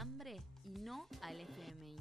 hambre y no al FMI.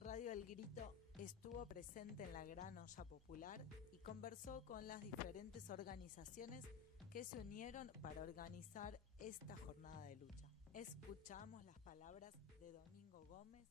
Radio El Grito estuvo presente en la gran olla popular y conversó con las diferentes organizaciones que se unieron para organizar esta jornada de lucha. Escuchamos las palabras de Domingo Gómez.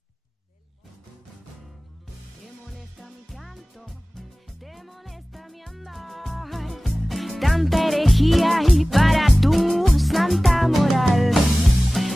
Te molesta mi canto, te molesta mi andar. Tanta herejía y para moral.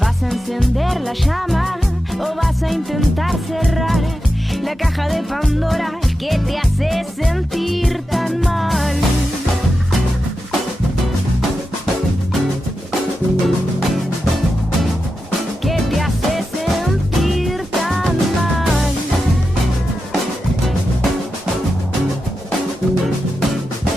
¿Vas a encender la llama o vas a intentar cerrar la caja de Pandora que te hace sentir tan mal?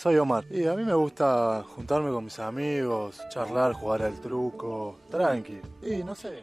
Soy Omar y a mí me gusta juntarme con mis amigos, charlar, jugar al truco, tranqui. Y no sé.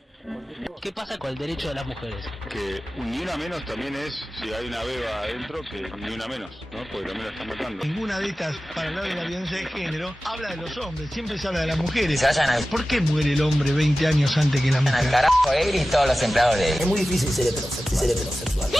¿Qué pasa con el derecho de las mujeres? que ni una menos también es, si hay una beba adentro, que ni una menos, ¿no? Porque también la están matando. Ninguna de estas, para hablar de la violencia de género, habla de los hombres, siempre se habla de las mujeres. Se vayan al, ¿Por qué muere el hombre 20 años antes que la al mujer? carajo él y todos los empleados de él. Es muy difícil ser heterosexual. Ser heterosexual.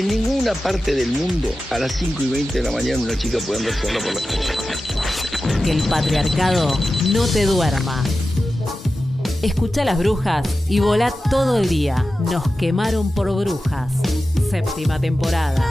En ninguna parte del mundo a las 5 y 20 de la mañana una chica puede andar sola por la calle. Que el patriarcado no te duerma. Escucha las brujas y volá todo el día. Nos quemaron por brujas. Séptima temporada.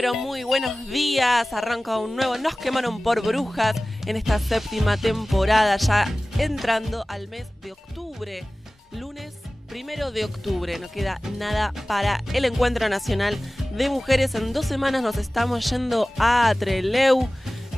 Pero muy buenos días. Arranca un nuevo. Nos quemaron por brujas en esta séptima temporada, ya entrando al mes de octubre. Lunes primero de octubre. No queda nada para el Encuentro Nacional de Mujeres. En dos semanas nos estamos yendo a Treleu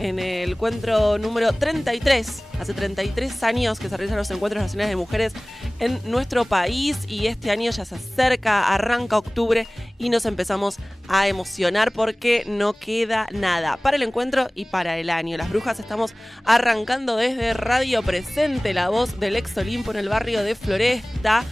en el encuentro número 33. Hace 33 años que se realizan los encuentros nacionales de mujeres en nuestro país y este año ya se acerca, arranca octubre y nos empezamos a emocionar porque no queda nada para el encuentro y para el año. Las brujas estamos arrancando desde Radio Presente, la voz del ex Olimpo en el barrio de Floresta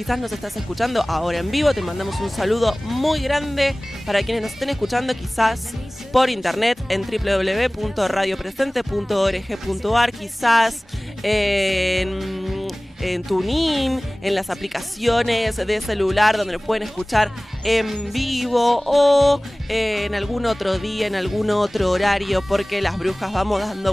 quizás nos estás escuchando ahora en vivo, te mandamos un saludo muy grande para quienes nos estén escuchando quizás por internet en www.radiopresente.org.ar, quizás en, en TuneIn, en las aplicaciones de celular donde lo pueden escuchar en vivo o en algún otro día, en algún otro horario, porque las brujas vamos dando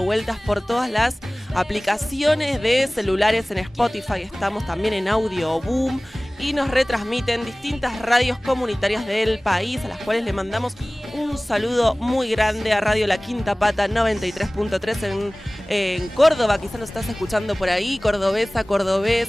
vueltas por todas las aplicaciones de celulares en Spotify, estamos también en Audio Boom y nos retransmiten distintas radios comunitarias del país, a las cuales le mandamos un saludo muy grande a Radio La Quinta Pata 93.3 en, en Córdoba, quizás nos estás escuchando por ahí, cordobesa, cordobés,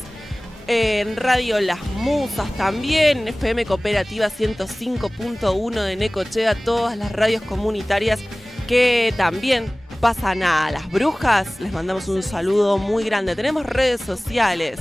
en Radio Las Musas también, FM Cooperativa 105.1 de Necochea, todas las radios comunitarias que también pasan a las brujas. Les mandamos un saludo muy grande. Tenemos redes sociales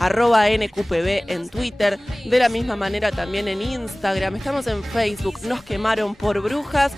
arroba NQPB en Twitter, de la misma manera también en Instagram, estamos en Facebook, nos quemaron por brujas,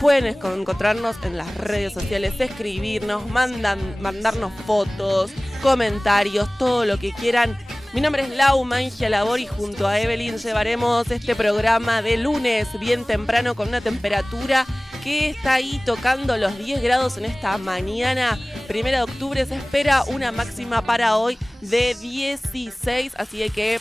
pueden encontrarnos en las redes sociales, escribirnos, mandan, mandarnos fotos, comentarios, todo lo que quieran. Mi nombre es Lau Mangia Labor y junto a Evelyn llevaremos este programa de lunes bien temprano con una temperatura que está ahí tocando los 10 grados en esta mañana. Primera de octubre se espera una máxima para hoy de 16, así que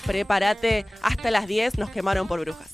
prepárate hasta las 10, nos quemaron por brujas.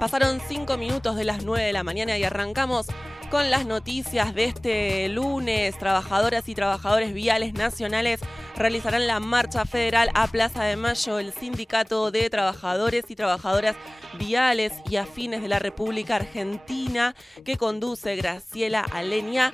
Pasaron 5 minutos de las 9 de la mañana y arrancamos con las noticias de este lunes. Trabajadoras y trabajadores viales nacionales realizarán la marcha federal a Plaza de Mayo. El Sindicato de Trabajadores y Trabajadoras Viales y Afines de la República Argentina, que conduce Graciela Alenia,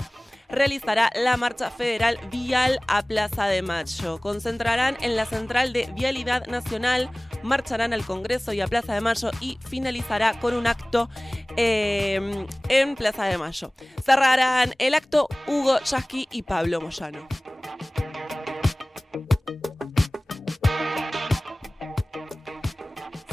realizará la marcha federal vial a Plaza de Mayo. Concentrarán en la central de Vialidad Nacional, marcharán al Congreso y a Plaza de Mayo y finalizará con un acto eh, en Plaza de Mayo. Cerrarán el acto Hugo Yasky y Pablo Moyano.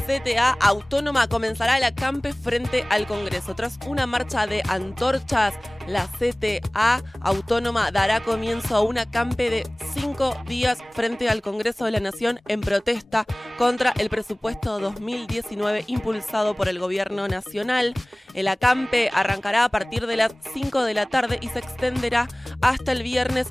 CTA Autónoma comenzará el acampe frente al Congreso. Tras una marcha de antorchas, la CTA Autónoma dará comienzo a un acampe de cinco días frente al Congreso de la Nación en protesta contra el presupuesto 2019 impulsado por el Gobierno Nacional. El acampe arrancará a partir de las 5 de la tarde y se extenderá hasta el viernes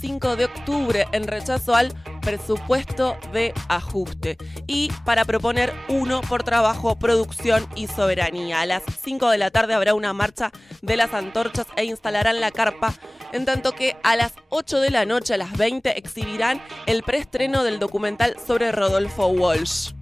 5 de octubre en rechazo al presupuesto de ajuste y para proponer uno por trabajo, producción y soberanía. A las 5 de la tarde habrá una marcha de las antorchas e instalarán la carpa, en tanto que a las 8 de la noche, a las 20, exhibirán el preestreno del documental sobre Rodolfo Walsh.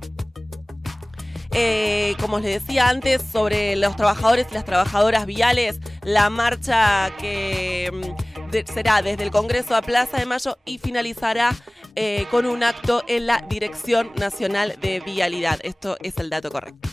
Eh, como les decía antes, sobre los trabajadores y las trabajadoras viales, la marcha que mm, será desde el Congreso a Plaza de Mayo y finalizará eh, con un acto en la Dirección Nacional de Vialidad. Esto es el dato correcto.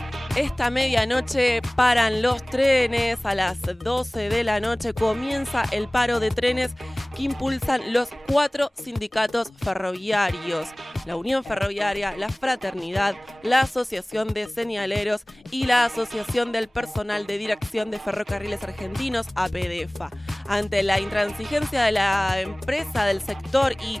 Esta medianoche paran los trenes, a las 12 de la noche comienza el paro de trenes que impulsan los cuatro sindicatos ferroviarios, la Unión Ferroviaria, la Fraternidad, la Asociación de Señaleros y la Asociación del Personal de Dirección de Ferrocarriles Argentinos, APDFA. Ante la intransigencia de la empresa del sector y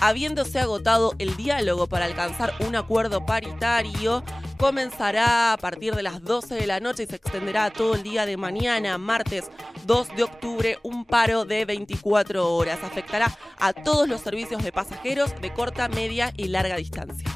habiéndose agotado el diálogo para alcanzar un acuerdo paritario, comenzará a partir de las 12 de la noche y se extenderá todo el día de mañana, martes 2 de octubre, un paro de 24 horas. Afectará a todos los servicios de pasajeros de corta, media y larga distancia.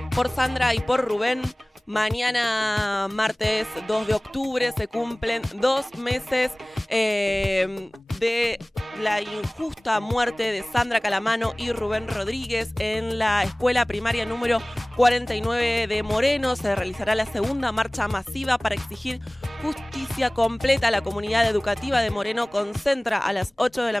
Por Sandra y por Rubén, Mañana, martes 2 de octubre, se cumplen dos meses eh, de la injusta muerte de Sandra Calamano y Rubén Rodríguez en la escuela primaria número 49 de Moreno. Se realizará la segunda marcha masiva para exigir justicia completa. La comunidad educativa de Moreno concentra a las 8 de la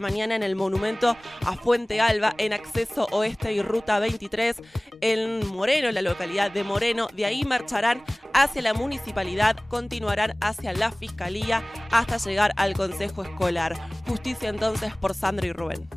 mañana en el monumento a Fuente Alba en acceso oeste y ruta 23 en Moreno, en la localidad de Moreno. De ahí marcharán hacia la municipalidad, continuarán hacia la fiscalía hasta llegar al consejo escolar. Justicia entonces por Sandra y Rubén.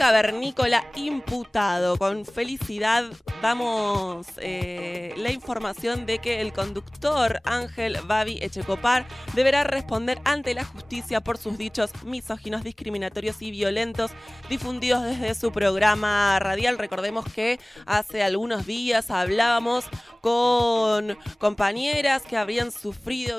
Cavernícola imputado. Con felicidad damos eh, la información de que el conductor Ángel Babi Echecopar deberá responder ante la justicia por sus dichos misóginos, discriminatorios y violentos difundidos desde su programa radial. Recordemos que hace algunos días hablábamos con compañeras que habían sufrido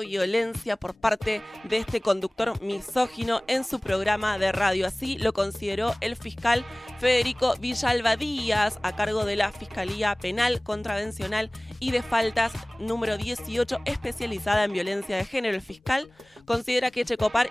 violencia por parte de este conductor misógino en su programa de radio. Así lo consideró el fiscal Federico Villalba Díaz, a cargo de la Fiscalía Penal Contravencional y de Faltas número 18, especializada en violencia de género. El fiscal considera que Checopar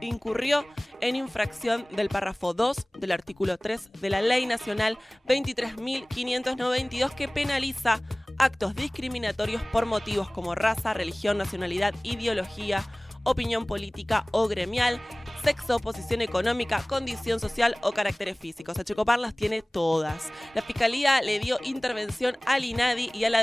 incurrió en infracción del párrafo 2 del artículo 3 de la Ley Nacional 23.592 que penaliza actos discriminatorios por motivos como raza, religión, nacionalidad, ideología, opinión política o gremial, sexo, posición económica, condición social o caracteres físicos. A Checopar las tiene todas. La Fiscalía le dio intervención al INADI y a la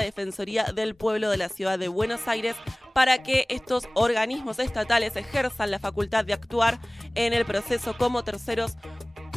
Defensoría del Pueblo de la Ciudad de Buenos Aires para que estos organismos estatales ejerzan la facultad de actuar en el proceso como terceros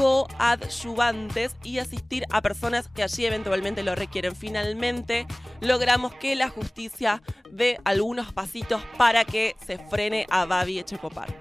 coadyuvantes y asistir a personas que allí eventualmente lo requieren. Finalmente, logramos que la justicia dé algunos pasitos para que se frene a Babi Echecopar.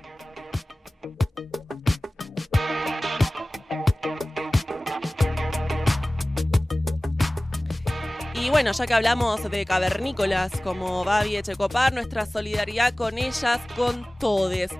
Y bueno, ya que hablamos de cavernícolas como Babi Echecopar, nuestra solidaridad con ellas, con todes.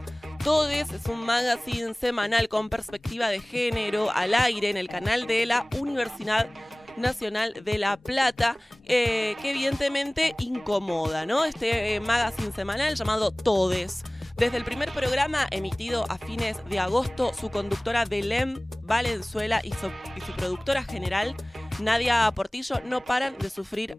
Todes es un magazine semanal con perspectiva de género al aire en el canal de la Universidad Nacional de La Plata, eh, que evidentemente incomoda, ¿no? Este eh, magazine semanal llamado Todes. Desde el primer programa emitido a fines de agosto, su conductora Belén Valenzuela y su, y su productora general Nadia Portillo no paran de sufrir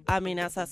amenazas.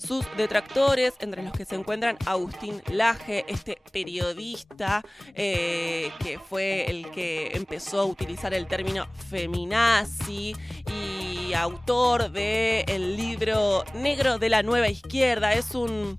Sus detractores, entre los que se encuentran Agustín Laje, este periodista eh, que fue el que empezó a utilizar el término feminazi y autor del el libro Negro de la Nueva Izquierda. Es un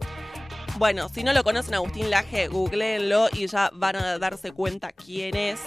bueno, si no lo conocen, Agustín Laje, googleenlo y ya van a darse cuenta quién es.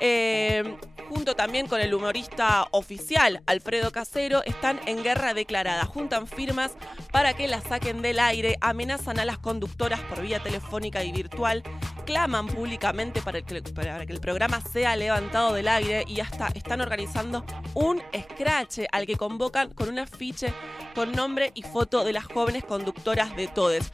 Eh, junto también con el humorista oficial Alfredo Casero, están en guerra declarada. Juntan firmas para que la saquen del aire, amenazan a las conductoras por vía telefónica y virtual, claman públicamente para que, para que el programa sea levantado del aire y hasta están organizando un scratch al que convocan con un afiche con nombre y foto de las jóvenes conductoras de Todes.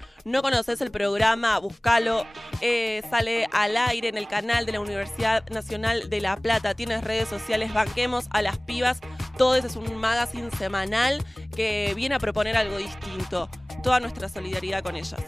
No conoces el programa, búscalo. Eh, sale al aire en el canal de la Universidad Nacional de La Plata. Tienes redes sociales, banquemos a las pibas. Todes es un magazine semanal que viene a proponer algo distinto. Toda nuestra solidaridad con ellas.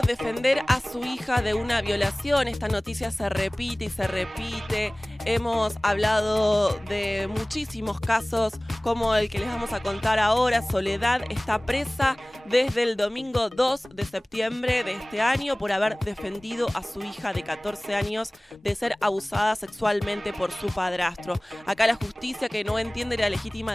Defender a su hija de una violación. Esta noticia se repite y se repite. Hemos hablado de muchísimos casos como el que les vamos a contar ahora. Soledad está presa desde el domingo 2 de septiembre de este año por haber defendido a su hija de 14 años de ser abusada sexualmente por su padrastro. Acá la justicia que no entiende la legítima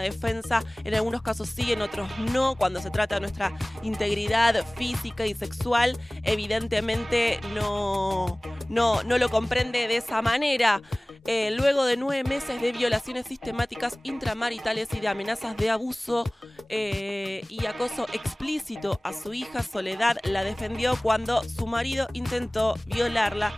defensa, en algunos casos sí, en otros no, cuando se trata de nuestra integridad física y sexual, evidentemente no, no, no lo comprende de esa manera. Eh, luego de nueve meses de violaciones sistemáticas intramaritales y de amenazas de abuso eh, y acoso explícito a su hija Soledad, la defendió cuando su marido intentó violarla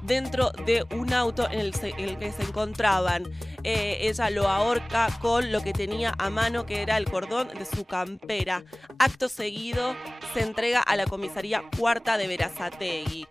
dentro de un auto en el, que se encontraban. Eh, ella lo ahorca con lo que tenía a mano, que era el cordón de su campera. Acto seguido se entrega a la comisaría cuarta de Verazategui.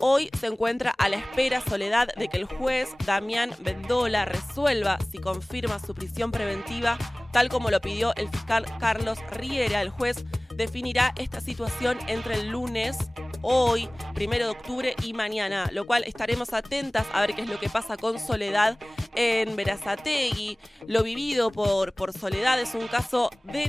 Hoy se encuentra a la espera Soledad de que el juez Damián Vendola resuelva si confirma su prisión preventiva, tal como lo pidió el fiscal Carlos Riera. El juez definirá esta situación entre el lunes, hoy, primero de octubre y mañana, lo cual estaremos atentas a ver qué es lo que pasa con Soledad en Verazategui. Lo vivido por, por Soledad es un caso de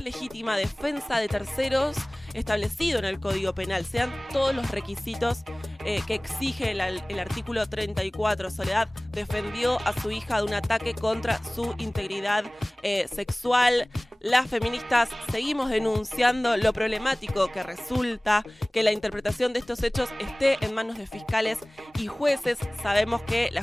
legítima defensa de terceros establecido en el Código Penal, sean todos los requisitos eh, que exige el, artículo 34. Soledad defendió a su hija de un ataque contra su integridad eh, sexual. Las feministas seguimos denunciando lo problemático que resulta que la interpretación de estos hechos esté en manos de fiscales y jueces. Sabemos que la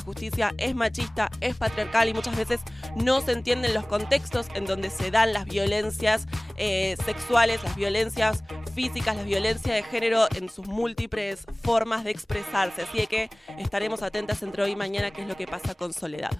justicia es machista, es patriarcal y muchas veces no se entienden los contextos en donde se dan las violencias eh, sexuales, las violencias físicas, la violencia de género en sus múltiples formas de expresarse. Así que estaremos atentas entre hoy y mañana qué es lo que pasa con Soledad.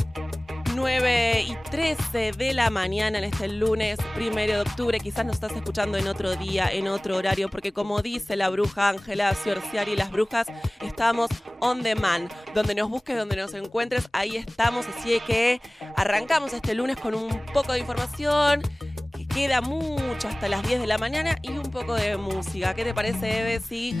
9 y 13 de la mañana en este lunes primero de octubre. Quizás nos estás escuchando en otro día, en otro horario, porque como dice la bruja Ángela Ciorciari, las brujas estamos on demand. Donde nos busques, donde nos encuentres, ahí estamos. Así que arrancamos este lunes con un poco de información que queda mucho hasta las 10 de la mañana y un poco de música. ¿Qué te parece, Eve, si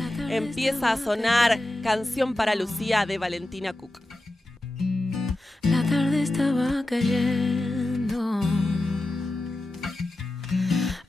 empieza a sonar Canción para Lucía de Valentina Cook? Estaba cayendo.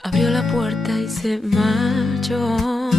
Abrió la puerta y se marchó.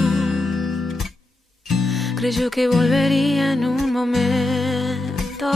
Creyó que volvería en un momento.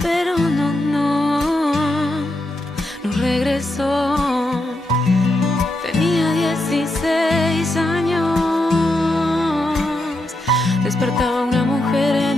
Pero no, no, no regresó. Tenía 16 años. Despertaba una mujer en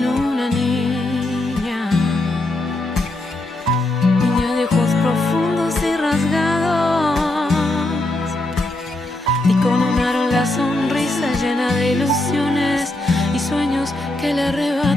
ilusiones y sueños que le arrebatan.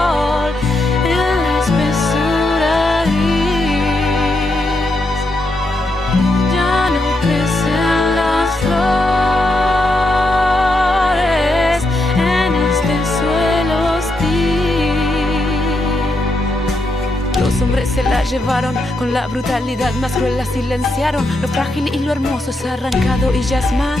Llevaron con la brutalidad más cruel, la silenciaron. Lo frágil y lo hermoso es arrancado y ya es más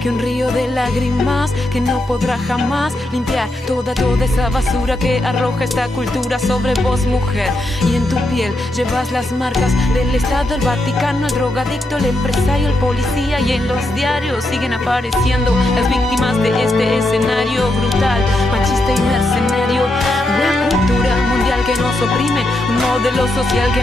que un río de lágrimas que no podrá jamás limpiar toda, toda esa basura que arroja esta cultura sobre vos, mujer. Y en tu piel llevas las marcas del Estado, el Vaticano, el drogadicto, el empresario, el policía. Y en los diarios siguen apareciendo las víctimas de este escenario brutal, machista y mercenario. Una cultura mundial que nos oprime, modelo social que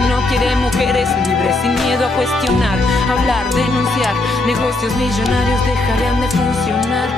no quiere mujeres libres, sin miedo a cuestionar, hablar, denunciar. Negocios millonarios dejarían de funcionar.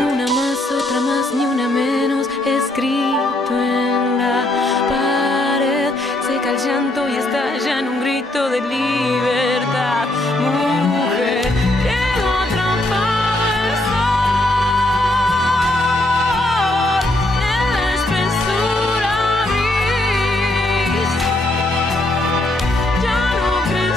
Una más, otra más, ni una menos, escrito en la pared. Seca el llanto y estalla en un grito de libertad.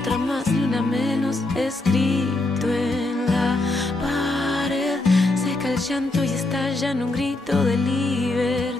Otra más y una menos escrito en la pared. Seca el llanto y estalla en un grito de libertad.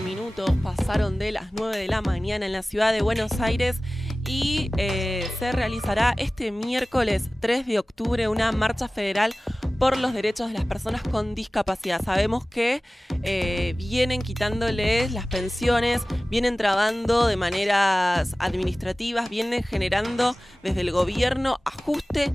Minutos pasaron de las 9 de la mañana en la ciudad de Buenos Aires y eh, se realizará este miércoles 3 de octubre una marcha federal por los derechos de las personas con discapacidad. Sabemos que eh, vienen quitándoles las pensiones, vienen trabando de maneras administrativas, vienen generando desde el gobierno ajuste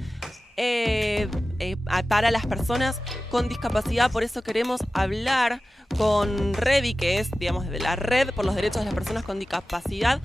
eh, eh, para las personas con discapacidad. Por eso queremos hablar con Redi, que es, digamos, de la Red por los Derechos de las Personas con Discapacidad.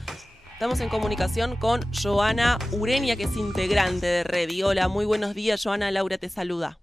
Estamos en comunicación con Joana Urenia, que es integrante de Redi. Hola, muy buenos días, Joana. Laura te saluda.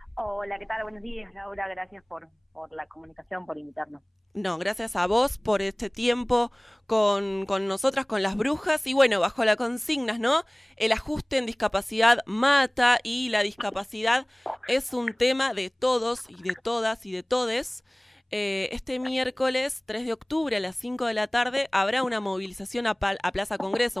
Hola, ¿qué tal? Buenos días, Laura. Gracias por, por la comunicación, por invitarnos. No, gracias a vos por este tiempo con, con nosotras, con las brujas. Y bueno, bajo las consignas, ¿no? El ajuste en discapacidad mata y la discapacidad es un tema de todos y de todas y de todes. Eh, este miércoles 3 de octubre a las 5 de la tarde habrá una movilización a, a Plaza Congreso,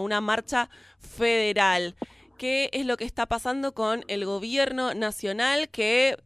una marcha federal. ¿Qué es lo que está pasando con el gobierno nacional que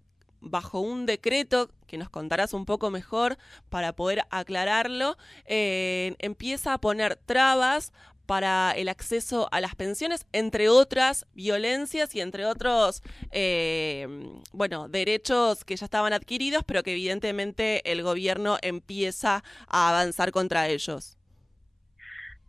bajo un decreto que nos contarás un poco mejor para poder aclararlo, eh, empieza a poner trabas para el acceso a las pensiones, entre otras violencias y entre otros, eh, bueno, derechos que ya estaban adquiridos, pero que evidentemente el gobierno empieza a avanzar contra ellos.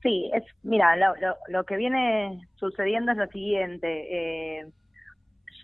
Sí, es, mira, lo, lo, lo que viene sucediendo es lo siguiente. Eh,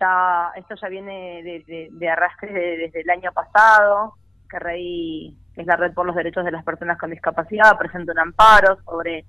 ya Esto ya viene de, de, de arrastre de- desde el año pasado, que REI, que es la Red por los Derechos de las Personas con Discapacidad, presenta un amparo sobre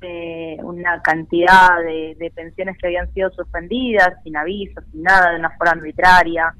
eh, una cantidad de, pensiones que habían sido suspendidas, sin aviso, sin nada, de una forma arbitraria.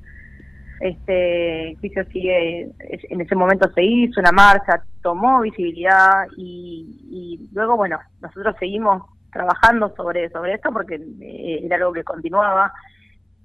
Este juicio sigue, en ese momento se hizo una marcha, tomó visibilidad y, y luego, bueno, nosotros seguimos trabajando sobre, sobre esto porque eh, era algo que continuaba.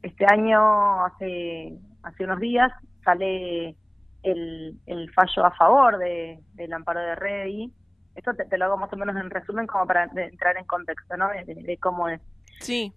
Este año, hace, hace unos días, sale el, el fallo a favor de, del amparo de Redi, esto te, te lo hago más o menos en resumen como para de- entrar en contexto, ¿no? De, cómo es. Sí.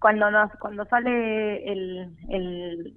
Cuando nos, cuando sale el, el,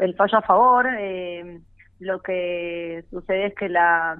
el fallo a favor, eh, lo que sucede es que la,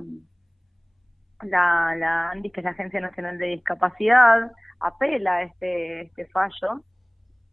la, la ANDIS, que es la Agencia Nacional de Discapacidad, apela a este, este fallo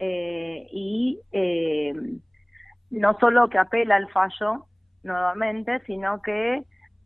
eh, y eh, no solo que apela al fallo nuevamente, sino que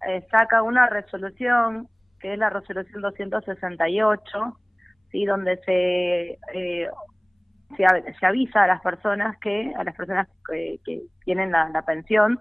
eh, saca una resolución, que es la resolución 268, ¿sí? donde se, eh, se, se avisa a las personas que, a las personas que, tienen la, la pensión,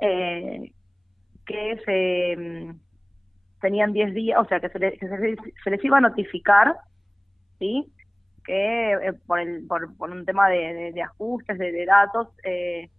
eh, que se mm, tenían 10 días, o sea, que se, le- que se les- se les iba a notificar, ¿sí? Que eh, por, el, por, por un tema de, de- de ajustes de, de datos, eh,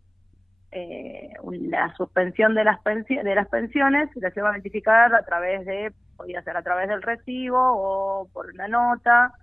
eh, la suspensión de las, de las pensiones se les iba a notificar a través de, podía ser a través del recibo o por una nota,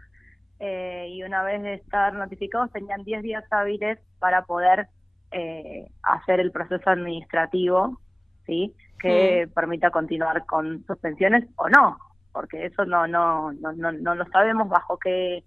eh, y una vez de estar notificados tenían 10 días hábiles para poder eh, hacer el proceso administrativo, ¿sí? que permita continuar con sus pensiones o no, porque eso no no no no, no lo sabemos bajo qué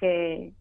qué,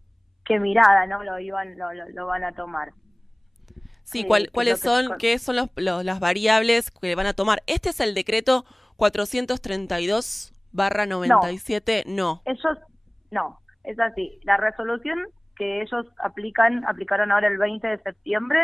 qué mirada no lo iban lo, lo, lo van a tomar. Sí, Eh, ¿cuál- que ¿cuáles que- son, con- qué son los, los- las variables que van a tomar? Este es el decreto 432 barra 97, no. Ellos, no, es así. La resolución que ellos aplican, aplicaron ahora el 20 de septiembre,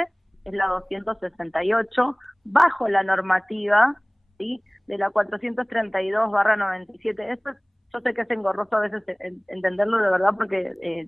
es la 268, bajo la normativa, ¿sí? De la 432 barra 97. Esto es- yo sé que es engorroso a veces en- entenderlo de verdad porque eh,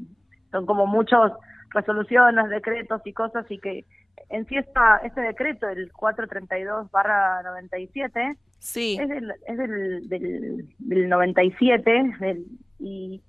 son como muchas resoluciones, decretos y cosas y que en sí esta, este decreto, el 432 barra 97, sí. es, del, es del, del, del 97 del- y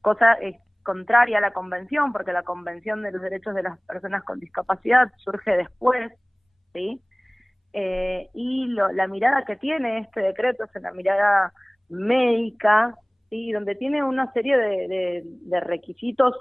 cosa es contraria a la convención, porque la convención de los derechos de las personas con discapacidad surge después, ¿sí? Eh, y lo- la mirada que tiene este decreto es una mirada médica, ¿sí? Donde tiene una serie de, de- requisitos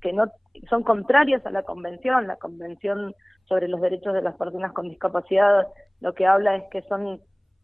que no son contrarios a la convención, la convención sobre los derechos de las personas con discapacidad, lo que habla es que son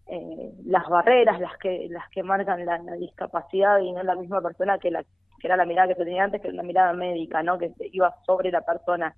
eh, las barreras las que las que marcan la, la discapacidad y no la misma persona que la que era la mirada que se tenía antes que era la mirada médica no que iba sobre la persona.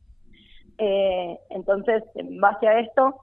Eh, entonces en base a esto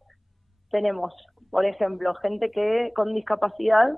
tenemos por ejemplo gente que con discapacidad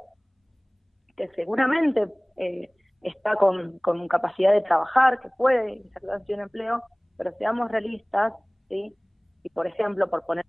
que seguramente eh, está con, con capacidad de trabajar que puede insertarse en un empleo pero seamos realistas sí y por ejemplo por poner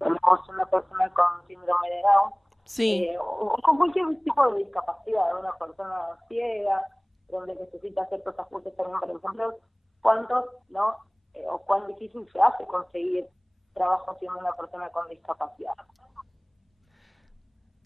una persona con síndrome de Down Sí. eh, o, o con cualquier tipo de discapacidad, una persona ciega, donde necesita ciertos ajustes también para ejemplo, ¿cuántos, no? Eh, o cuán difícil se hace conseguir trabajo siendo una persona con discapacidad?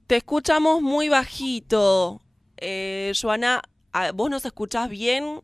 Te escuchamos muy bajito. Eh, Joana, ¿a- ¿vos nos escuchás bien?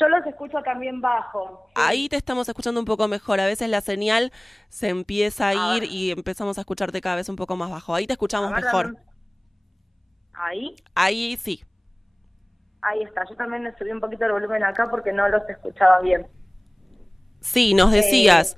Yo los escucho también bajo. Ahí te estamos escuchando un poco mejor. A veces la señal se empieza a A ir ver. y empezamos a escucharte cada vez un poco más bajo. Ahí te escuchamos ver, mejor. dame Ahí, Ahí sí. ahí está. Yo también le subí un poquito el volumen acá porque no los escuchaba bien. Sí, nos Eh, decías.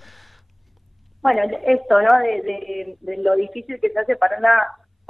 Bueno, esto, ¿no? De, de- de lo difícil que se hace para una,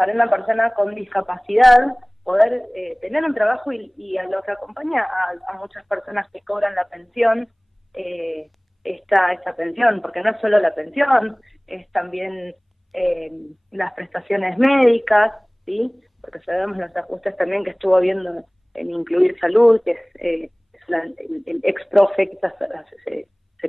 para una persona con discapacidad poder eh, tener un trabajo y, y a lo que acompaña a, a muchas personas que cobran la pensión, eh, esta, esta pensión, porque no es solo la pensión, es también eh, las prestaciones médicas, ¿sí? Porque sabemos los ajustes también que estuvo habiendo en incluir salud, que es, eh, es la- el, el ex profe, quizás se, se- se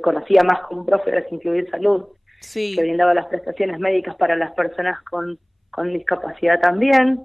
conocía más como un profe, era incluir salud Sí. que brindaba las prestaciones médicas para las personas con, con discapacidad también.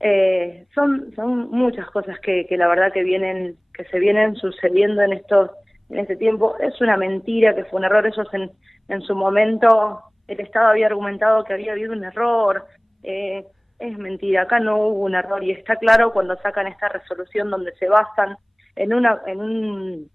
Eh, son son muchas cosas que, que la verdad que vienen que se vienen sucediendo en estos en este tiempo. Es una mentira que fue un error. Ellos en, en su momento el Estado había argumentado que había habido un error. Eh, es mentira. Acá no hubo un error. Y está claro cuando sacan esta resolución donde se basan en una en un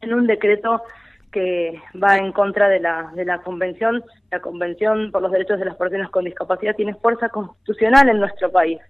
en un decreto que va en contra de la, de la Convención. La Convención por los Derechos de las Personas con Discapacidad tiene fuerza constitucional en nuestro país.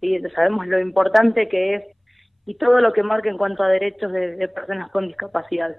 ¿sí? Sabemos lo importante que es y todo lo que marca en cuanto a derechos de, personas con discapacidad.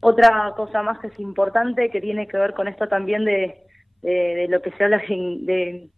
Otra cosa más que es importante, que tiene que ver con esto también de, de, lo que se habla de,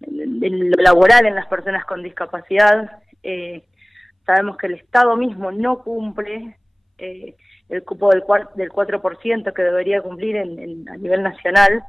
lo laboral en las personas con discapacidad. Eh, sabemos que el Estado mismo no cumple eh, el cupo del, del 4% que debería cumplir en, a nivel nacional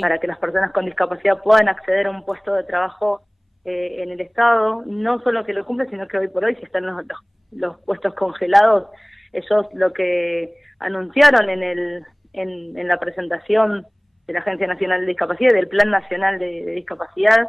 para que las personas con discapacidad puedan acceder a un puesto de trabajo eh, en el Estado. No solo que lo cumple, sino que hoy por hoy, si están los, los, puestos congelados, ellos lo que anunciaron en, el, en, en la presentación de la Agencia Nacional de Discapacidad, del Plan Nacional de, Discapacidad,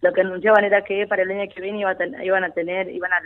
lo que anunciaban era que para el año que viene iban a tener, iban a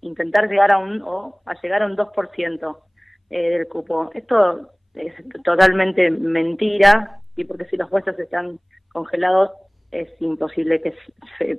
intentar llegar a un, o a llegar a un 2% eh, del cupo. Esto es totalmente mentira, y porque si los puestos están congelados, es imposible que se,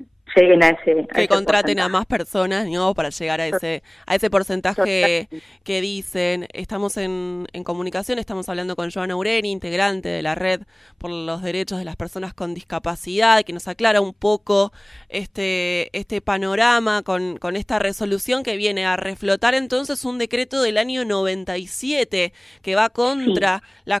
lleguen a ese que contraten a más personas ¿no? para llegar a ese a ese porcentaje que dicen. Estamos en, en comunicación estamos hablando con Joana Ureni integrante de la red por los derechos de las personas con discapacidad que nos aclara un poco este este panorama con, con esta resolución que viene a reflotar entonces un decreto del año 97 que va contra la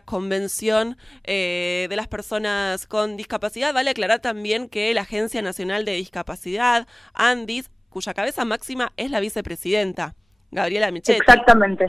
convención eh, de las personas con discapacidad. Vale aclarar también que la Agencia Nacional de Discapacidad Capacidad, Andis, cuya cabeza máxima es la vicepresidenta, Gabriela Michetti. Exactamente.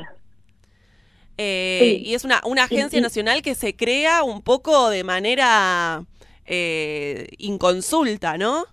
Eh, y es una, una agencia nacional que se crea un poco de manera eh, inconsulta, ¿no?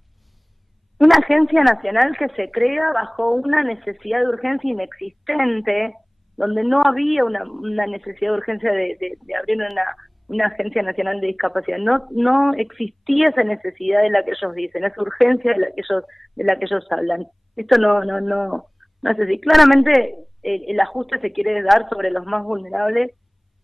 Una agencia nacional que se crea bajo una necesidad de urgencia inexistente, donde no había una, una necesidad de urgencia de abrir una una agencia nacional de discapacidad. No, no existía esa necesidad de la que ellos dicen, esa urgencia de la que ellos, de la que ellos hablan. Esto no, no, no, no es así. Claramente el, ajuste se quiere dar sobre los más vulnerables,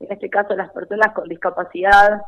en este caso las personas con discapacidad,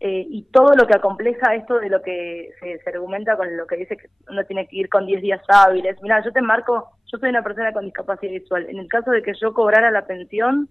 eh, y todo lo que acompleja esto de lo que se, se, argumenta con lo que dice que uno tiene que ir con 10 días hábiles. Mira, yo te marco, yo soy una persona con discapacidad visual. En el caso de que yo cobrara la pensión,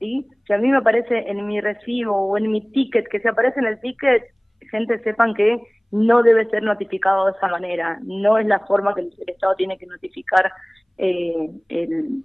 ¿sí? Si a mí me aparece en mi recibo o en mi ticket, que se aparece en el ticket, gente sepan que no debe ser notificado de esa manera. No es la forma que el, Estado tiene que notificar eh, el,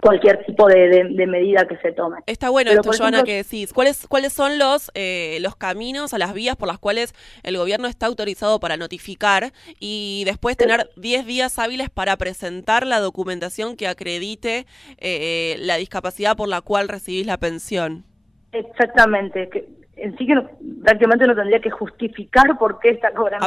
cualquier tipo de, medida que se tome. Está bueno esto, Joana, que decís. ¿Cuáles, cuáles son los, eh, los caminos o las vías por las cuales el gobierno está autorizado para notificar y después tener 10 días hábiles para presentar la documentación que acredite eh, la discapacidad por la cual recibís la pensión? Exactamente. Que en sí que prácticamente no tendría que justificar por qué está cobrando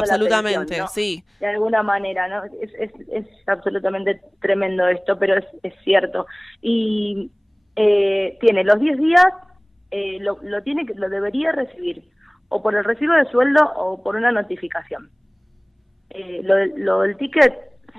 absolutamente, la pensión, sí. De alguna manera, ¿no? Es, es, es absolutamente tremendo esto, pero es, es cierto. Y eh, tiene los 10 días, eh, lo, lo, tiene lo debería recibir o por el recibo de sueldo o por una notificación. Eh, lo, lo del ticket,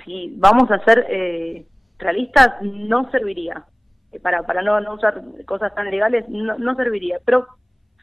si vamos a ser eh, realistas, no serviría. Eh, para, para no, no usar cosas tan legales, no, no serviría. Pero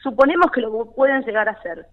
suponemos que lo pueden llegar a hacer.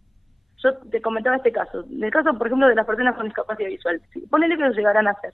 Yo te comentaba este caso. En el caso, por ejemplo, de las personas con discapacidad visual. ponele que lo llegarán a hacer.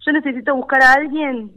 Yo necesito buscar a alguien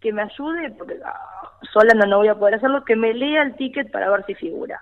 que me ayude, porque ah, sola no, no voy a poder hacerlo, que me lea el ticket para ver si figura.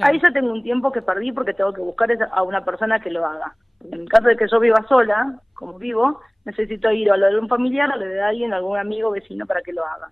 Ahí ya tengo un tiempo que perdí porque tengo que buscar a una persona que lo haga. En el caso de que yo viva sola, como vivo, necesito ir a lo de un familiar, o lo de alguien, algún amigo, vecino para que lo haga.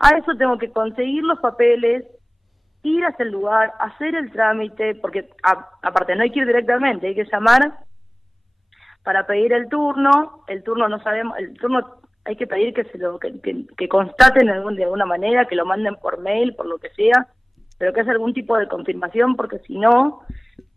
A eso tengo que conseguir los papeles, ir hasta el lugar, hacer el trámite, porque aparte no hay que ir directamente, hay que llamar para pedir el turno, el turno no sabemos, el turno hay que pedir que se lo que, que, constaten de, de alguna manera, que lo manden por mail, por lo que sea, pero que es algún tipo de confirmación, porque si no,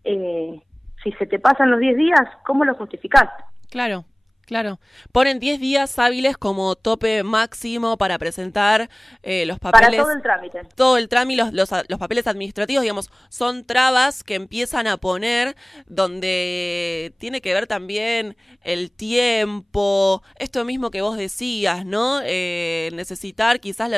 eh, si se te pasan los 10 días, ¿cómo lo justificás? Claro. Claro. Ponen 10 días hábiles como tope máximo para presentar eh, los papeles. Para todo el trámite. Todo el trámite, los, los, los, papeles administrativos, digamos, son trabas que empiezan a poner donde tiene que ver también el tiempo, esto mismo que vos decías, ¿no? Eh, necesitar quizás la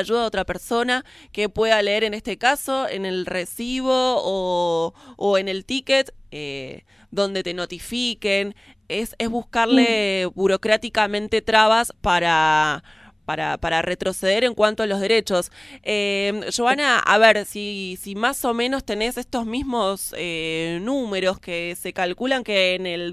ayuda de otra persona que pueda leer en este caso en el recibo o, o en el ticket. Eh, donde te notifiquen, es, es buscarle mm. burocráticamente trabas para, para, para, retroceder en cuanto a los derechos. Eh, Joana, a ver, si, si más o menos tenés estos mismos eh, números que se calculan que en el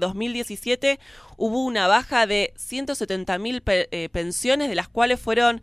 2017 hubo una baja de 170 mil eh, pensiones, de las cuales fueron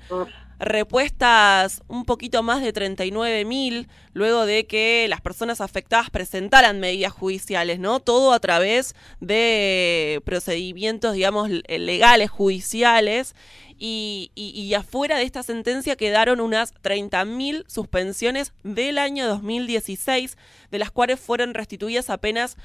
repuestas un poquito más de 39 mil luego de que las personas afectadas presentaran medidas judiciales, ¿no? Todo a través de procedimientos, digamos, legales, judiciales. Y, y, afuera de esta sentencia quedaron unas 30.000 suspensiones del año 2016, de las cuales fueron restituidas apenas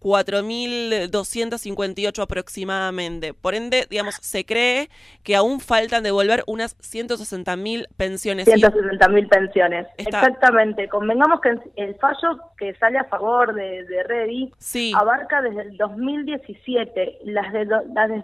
4.258 aproximadamente. Por ende, digamos, se cree que aún faltan devolver unas 160.000 pensiones. 160.000 pensiones, exactamente. Convengamos que el fallo que sale a favor de, de Reddy abarca desde el 2017, las de, las de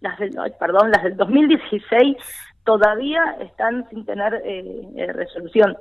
las del, perdón, las del 2016 todavía están sin tener eh, eh, resolución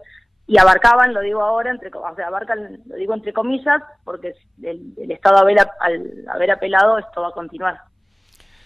y abarcaban, lo digo ahora, entre, o sea, abarcan, lo digo entre comillas, porque el, Estado haber, al haber apelado esto va a continuar.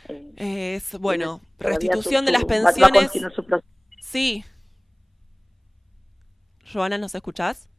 Eh, es, bueno, restitución de las pensiones. sí. Joana, ¿nos escuchás?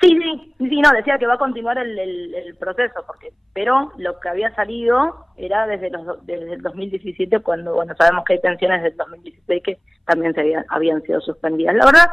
Sí, sí, sí, no, decía que va a continuar el, el, proceso, porque pero lo que había salido era desde los desde el 2017, cuando, bueno, sabemos que hay pensiones del 2016 que también se habían, habían sido suspendidas. La verdad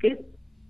que es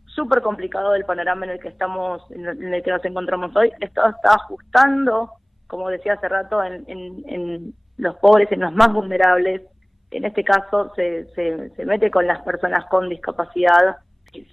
súper complicado el panorama en el que estamos, en el que nos encontramos hoy. Esto está ajustando, como decía hace rato, en, en, en los pobres, en los más vulnerables. En este caso se, se, se mete con las personas con discapacidad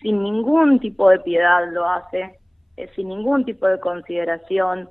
sin ningún tipo de piedad lo hace, eh, sin ningún tipo de consideración,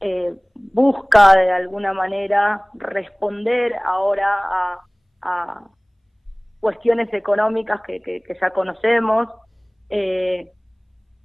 eh, busca de alguna manera responder ahora a, cuestiones económicas que, ya conocemos, eh,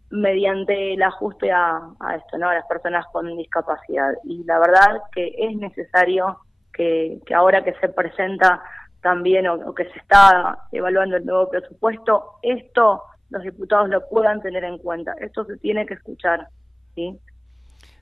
mediante el ajuste a, esto, ¿no? a las personas con discapacidad. Y la verdad que es necesario que, que ahora que se presenta también o, que se está evaluando el nuevo presupuesto, esto los diputados lo puedan tener en cuenta. Esto se tiene que escuchar, ¿sí?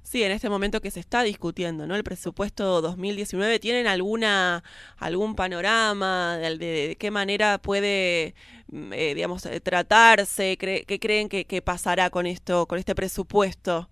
Sí, en este momento que se está discutiendo, ¿no? El presupuesto 2019, ¿tienen alguna algún panorama de, qué manera puede, mm, eh, digamos, eh, tratarse? ¿Qué creen que, que, pasará con esto, con este presupuesto?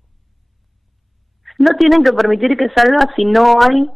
No tienen que permitir que salga si no hay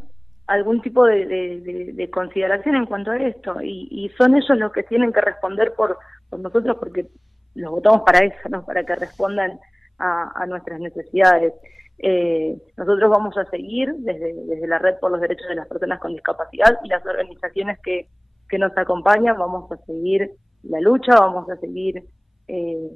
algún tipo de, consideración en cuanto a esto. Y, son ellos los que tienen que responder por, nosotros porque los votamos para eso, para que respondan a, nuestras necesidades. Eh, nosotros vamos a seguir desde, desde la Red por los Derechos de las Personas con Discapacidad y las organizaciones que, que nos acompañan, vamos a seguir la lucha, vamos a seguir eh,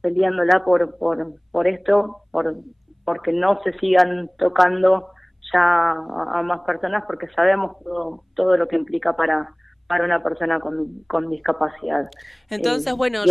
peleándola por, por, por esto, por porque no se sigan tocando ya a, más personas porque sabemos todo, todo lo que implica para, para una persona con, con discapacidad. Entonces, eh, bueno,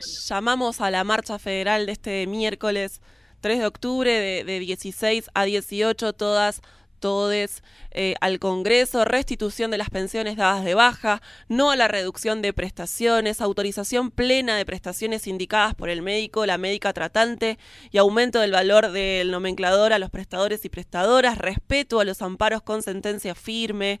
llamamos a la marcha federal de este miércoles 3 de octubre de, de 16 a 18, todas todes eh, al Congreso, restitución de las pensiones dadas de baja, no a la reducción de prestaciones, autorización plena de prestaciones indicadas por el médico, la médica tratante y aumento del valor del nomenclador a los prestadores y prestadoras, respeto a los amparos con sentencia firme,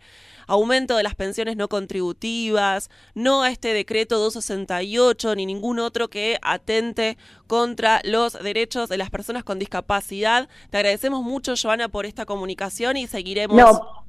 aumento de las pensiones no contributivas, no a este decreto 268 ni ningún otro que atente contra los derechos de las personas con discapacidad. Te agradecemos mucho, Joana, por esta comunicación y seguiremos. No,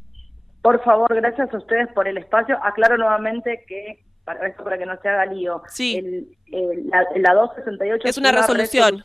por favor, gracias a ustedes por el espacio. Aclaro nuevamente que para esto para que no se haga lío. Sí. la, 268 es una, resolución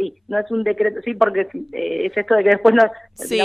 sí, no es un decreto, sí, porque eh, es esto de que después no... Sí.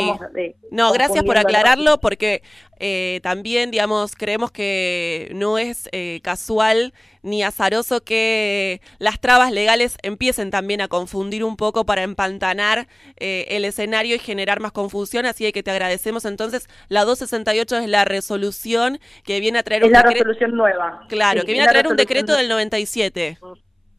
no, gracias por aclararlo, porque eh, también, digamos, creemos que no es eh, casual ni azaroso que las trabas legales empiecen también a confundir un poco para empantanar el escenario y generar más confusión, así que te agradecemos. Entonces, la 268 es la resolución que viene a traer es un la resolución nueva. Claro, que viene a traer un decreto del 97.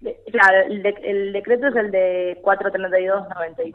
Claro, el, decreto es el de 432-97.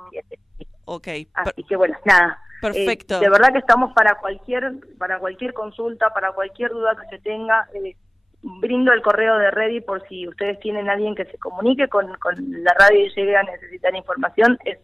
Ok. Así que bueno, nada. Perfecto. Eh, de verdad que estamos para cualquier para cualquier consulta, para cualquier duda que se tenga. Eh, brindo el correo de Ready por si ustedes tienen alguien que se comunique con, con la radio y llegue a necesitar información. Es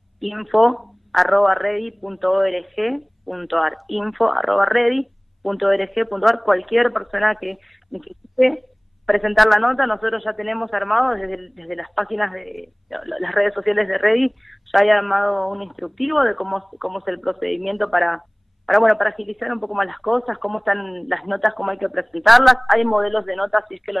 info arroba ready.org.ar info arroba ready.org.ar cualquier persona que necesite presentar la nota, nosotros ya tenemos armado desde, desde las páginas de las redes sociales de Ready, ya hay armado un instructivo de cómo, cómo es el procedimiento para, para bueno, para agilizar un poco más las cosas, cómo están las notas, cómo hay que presentarlas. Hay modelos de notas si es que lo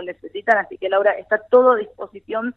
necesitan, así que Laura, está todo a disposición,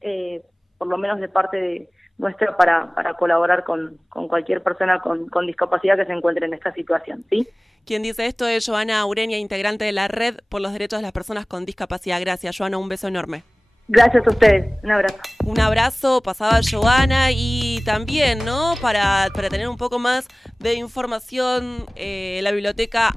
eh, por lo menos de parte de nuestra, para, para colaborar con, con cualquier persona con, con discapacidad que se encuentre en esta situación, ¿sí? Quien dice esto es Joana Aurenia, integrante de la Red por los Derechos de las Personas con Discapacidad. Gracias, Joana, un beso enorme. Gracias a ustedes, un abrazo. Un abrazo, pasaba Joana y también, ¿no? Para, para tener un poco más de información, eh, la Biblioteca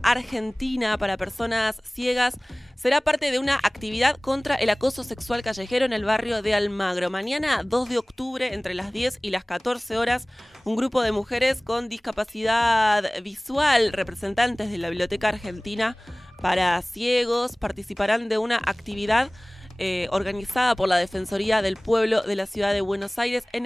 Argentina para Personas Ciegas será parte de una actividad contra el acoso sexual callejero en el barrio de Almagro. Mañana, 2 de octubre, entre las 10 y las 14 horas, un grupo de mujeres con discapacidad visual, representantes de la Biblioteca Argentina para Ciegos, participarán de una actividad eh, organizada por la Defensoría del Pueblo de la Ciudad de Buenos Aires en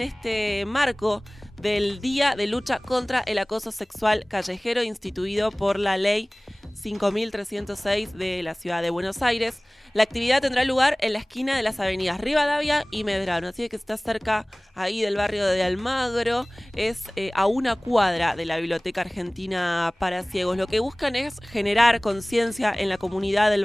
este marco del Día de Lucha contra el Acoso Sexual Callejero instituido por la Ley 5306 de la Ciudad de Buenos Aires. La actividad tendrá lugar en la esquina de las avenidas Rivadavia y Medrano, así que está cerca ahí del barrio de Almagro, es eh, a una cuadra de la Biblioteca Argentina para Ciegos. Lo que buscan es generar conciencia en la comunidad del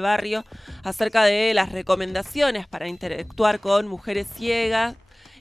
barrio acerca de las recomendaciones para interactuar con mujeres ciegas,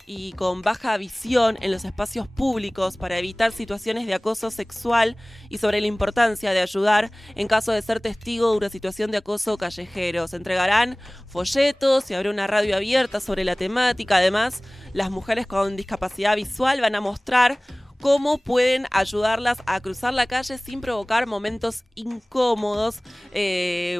y con baja visión en los espacios públicos para evitar situaciones de acoso sexual y sobre la importancia de ayudar en caso de ser testigo de una situación de acoso callejero. Se entregarán folletos y habrá una radio abierta sobre la temática. Además, las mujeres con discapacidad visual van a mostrar cómo pueden ayudarlas a cruzar la calle sin provocar momentos incómodos. Eh,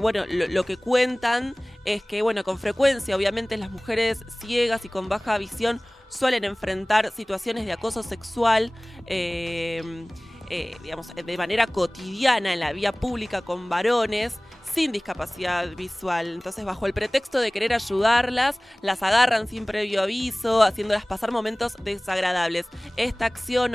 bueno, lo, lo, que cuentan es que, bueno, con frecuencia, obviamente, las mujeres ciegas y con baja visión suelen enfrentar situaciones de acoso sexual. Eh, eh, digamos, de manera cotidiana en la vía pública con varones sin discapacidad visual. Entonces, bajo el pretexto de querer ayudarlas, las agarran sin previo aviso, haciéndolas pasar momentos desagradables. Esta acción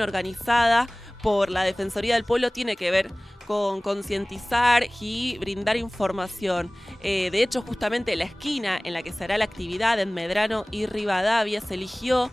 organizada por la Defensoría del Pueblo tiene que ver con concientizar y brindar información. Eh, de hecho, justamente la esquina en la que se hará la actividad en Medrano y Rivadavia se eligió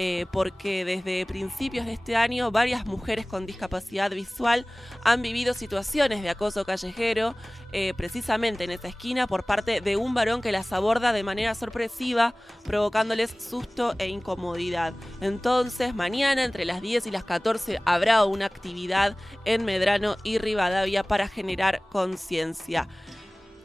eh, porque desde principios de este año varias mujeres con discapacidad visual han vivido situaciones de acoso callejero, eh, precisamente en esta esquina, por parte de un varón que las aborda de manera sorpresiva, provocándoles susto e incomodidad. Entonces, mañana entre las 10 y las 14 habrá una actividad en Medrano y Rivadavia para generar conciencia.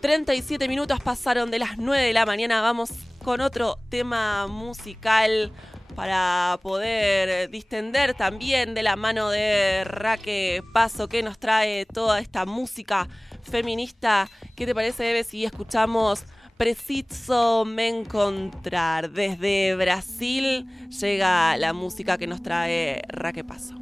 37 minutos pasaron de las 9 de la mañana. Vamos con otro tema musical para poder distender también de la mano de Raque Paso que nos trae toda esta música feminista. ¿Qué te parece, Eve, si escuchamos Preciso me encontrar? Desde Brasil llega la música que nos trae Raque Paso.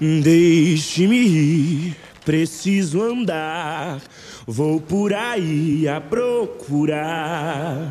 Deixe-me preciso andar, vou por aí a procurar.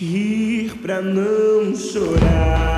Ir pra não chorar.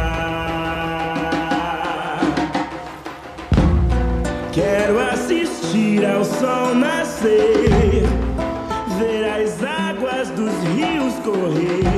Quero assistir ao sol nascer, ver as águas dos rios correr,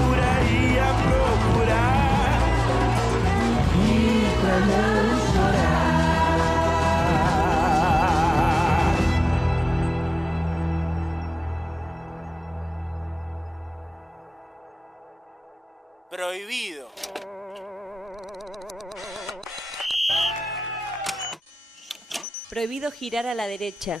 Prohibido girar a la derecha.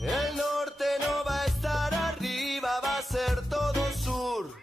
El norte no va a estar arriba, va a ser todo sur.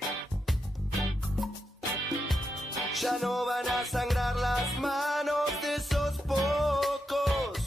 Ya no van a sangrar las manos de esos pocos.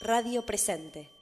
Radio presente.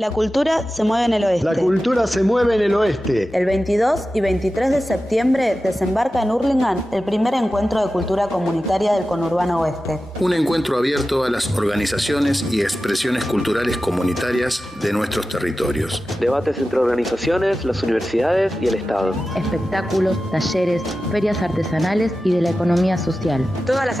La cultura se mueve en el oeste. La cultura se mueve en el oeste. El 22 y 23 de septiembre desembarca en Hurlingham el primer encuentro de cultura comunitaria del conurbano oeste. Un encuentro abierto a las organizaciones y expresiones culturales comunitarias de nuestros territorios. Debates entre organizaciones, las universidades y el Estado. Espectáculos, talleres, ferias artesanales y de la economía social. Todas las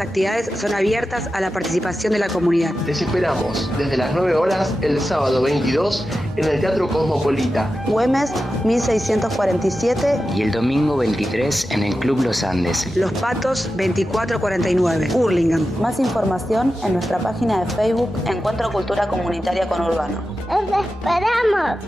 actividades son abiertas a la participación de la comunidad. Les esperamos desde las 9 horas el sábado 22 en el Teatro Cosmopolita. Güemes 1647 y el domingo 23 en el Club Los Andes. Los Patos 2449, Hurlingham. Más información en nuestra página de Facebook Encuentro Cultura Comunitaria con Urbano. ¡Os esperamos!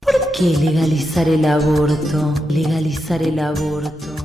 ¿Por qué legalizar el aborto? Legalizar el aborto.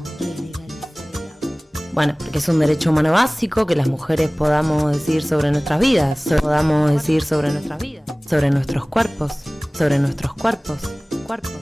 Bueno, porque es un derecho humano básico que las mujeres podamos decir sobre nuestras vidas, podamos decir sobre nuestras vidas, sobre nuestros cuerpos, sobre nuestros cuerpos,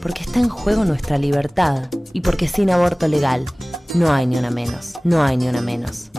porque está en juego nuestra libertad y porque sin aborto legal no hay ni una menos, no hay ni una menos.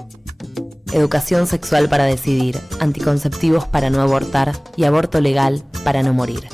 Educación sexual para decidir, anticonceptivos para no abortar y aborto legal para no morir.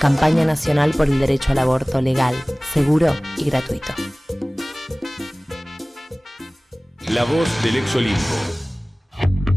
Campaña Nacional por el Derecho al Aborto Legal, Seguro y Gratuito. La voz del ex Olimpo.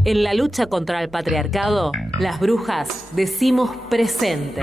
En la lucha contra el patriarcado, las brujas decimos presente.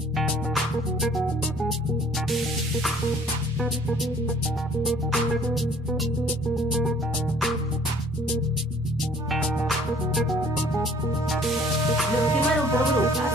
Los quemaron por brujas.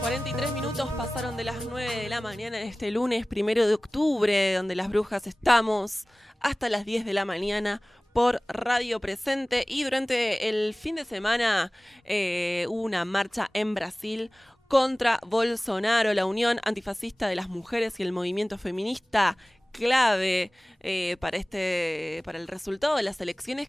43 minutos pasaron de las 9 de la mañana en este lunes primero de octubre, donde las brujas estamos, hasta las 10 de la mañana por Radio Presente. Y durante el fin de semana eh, hubo una marcha en Brasil contra Bolsonaro, la Unión Antifascista de las Mujeres y el movimiento feminista clave eh, para este para el resultado de las elecciones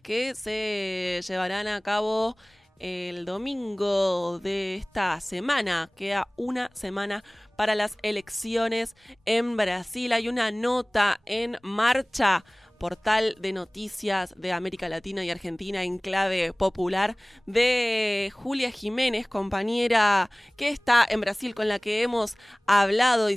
que se llevarán a cabo el domingo de esta semana. Queda una semana para las elecciones en Brasil. Hay una nota en marcha portal de noticias de América Latina y Argentina en clave popular de Julia Jiménez, compañera que está en Brasil con la que hemos hablado y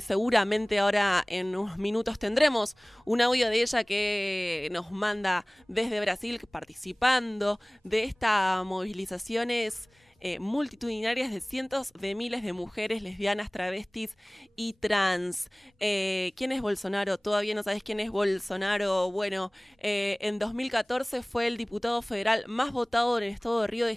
seguramente ahora en unos minutos tendremos un audio de ella que nos manda desde Brasil participando de estas movilizaciones eh, multitudinarias de cientos de miles de mujeres lesbianas, travestis y trans. Eh, ¿Quién es Bolsonaro? Todavía no sabes quién es Bolsonaro. Bueno, eh, en 2014 fue el diputado federal más votado en el estado de Río de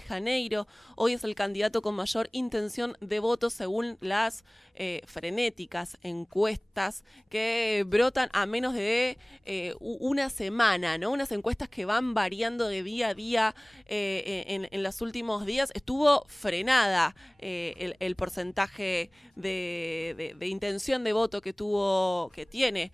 Janeiro. Hoy es el candidato con mayor intención de voto según las eh, frenéticas encuestas que brotan a menos de eh, una semana, ¿no? Unas encuestas que van variando de día a día eh, en, los últimos días. Estuvo frenada el, porcentaje de, de, de, intención de voto que tuvo, que tiene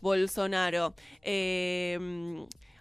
Bolsonaro.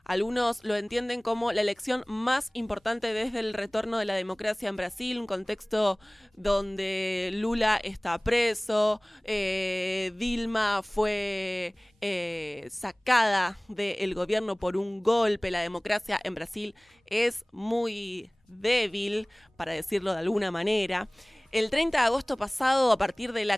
Algunos lo entienden como la elección más importante desde el retorno de la democracia en Brasil, un contexto donde Lula está preso, eh, Dilma fue eh, sacada del gobierno por un golpe, la democracia en Brasil es muy débil, para decirlo de alguna manera. El 30 de agosto pasado, a partir de la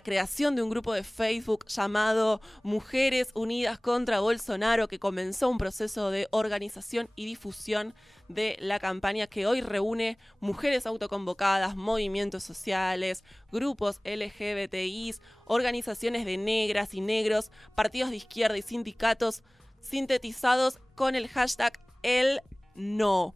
creación de un grupo de Facebook llamado Mujeres Unidas contra Bolsonaro, que comenzó un proceso de organización y difusión de la campaña que hoy reúne mujeres autoconvocadas, movimientos sociales, grupos LGBTIs, organizaciones de negras y negros, partidos de izquierda y sindicatos, sintetizados con el hashtag El No.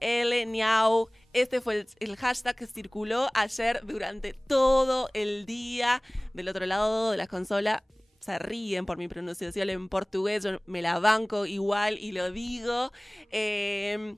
El Niau. Este fue el, hashtag que circuló ayer durante todo el día. Del otro lado de la consola se ríen por mi pronunciación en portugués. Yo me la banco igual y lo digo. Eh,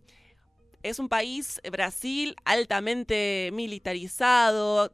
es un país, Brasil, altamente militarizado.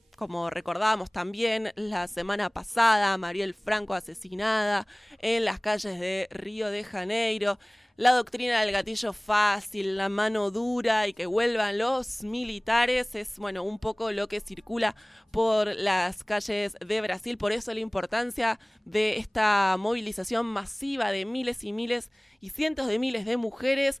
Como recordábamos también la semana pasada, Mariel Franco asesinada en las calles de Río de Janeiro la doctrina del gatillo fácil, la mano dura y que vuelvan los militares es, bueno, un poco lo que circula por las calles de Brasil. Por eso la importancia de esta movilización masiva de miles y miles y cientos de miles de mujeres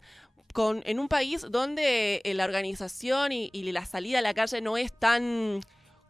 con, en un país donde la organización y la salida a la calle no es tan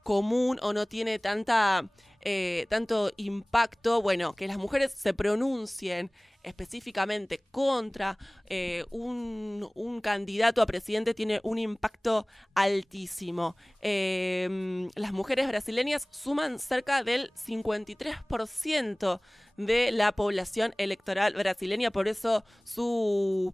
común o no tiene tanta, eh, tanto impacto, bueno, que las mujeres se pronuncien específicamente contra eh, un, candidato a presidente tiene un impacto altísimo. Eh, las mujeres brasileñas suman cerca del 53% de la población electoral brasileña, por eso su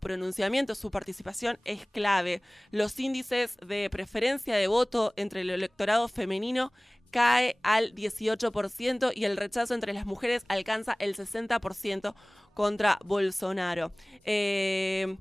pronunciamiento, su participación es clave. Los índices de preferencia de voto entre el electorado femenino cae al 18% y el rechazo entre las mujeres alcanza el 60% contra Bolsonaro. Eh,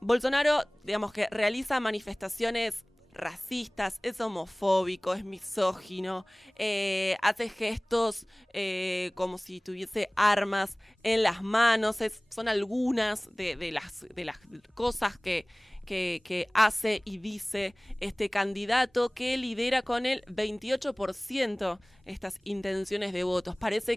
Bolsonaro, digamos que realiza manifestaciones racistas, es homofóbico, es misógino, eh, hace gestos eh, como si tuviese armas en las manos, son algunas de, las, de las cosas que, que, hace y dice este candidato que lidera con el 28% estas intenciones de votos. Parece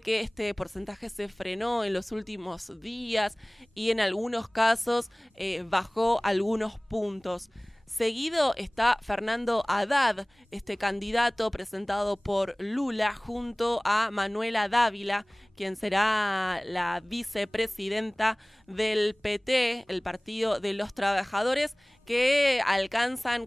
que este porcentaje se frenó en los últimos días y en algunos casos eh, bajó algunos puntos. Seguido está Fernando Haddad, este candidato presentado por Lula junto a Manuela Dávila, quien será la vicepresidenta del PT, el Partido de los Trabajadores, que alcanzan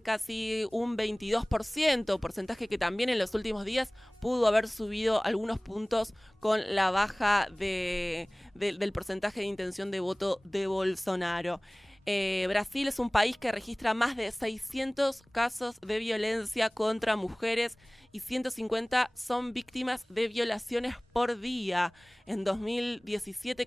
casi un 22%, porcentaje que también en los últimos días pudo haber subido algunos puntos con la baja de, de, del porcentaje de intención de voto de Bolsonaro. Eh, Brasil es un país que registra más de 600 casos de violencia contra mujeres y 150 son víctimas de violaciones por día. En 2017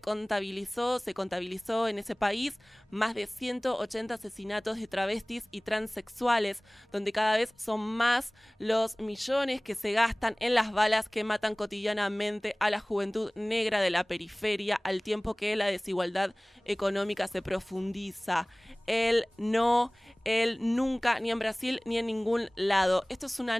contabilizó, se contabilizó en ese país más de 180 asesinatos de travestis y transexuales, donde cada vez son más los millones que se gastan en las balas que matan cotidianamente a la juventud negra de la periferia, al tiempo que la desigualdad económica se profundiza. Él no, él nunca, ni en Brasil ni en ningún lado. Esto es una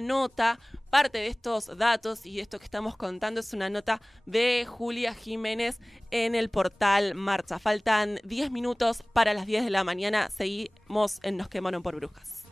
nota Parte de estos datos y esto que estamos contando es una nota de Julia Jiménez en el portal Marcha. Faltan 10 minutos para las 10 de la mañana. Seguimos en Nos quemaron por brujas.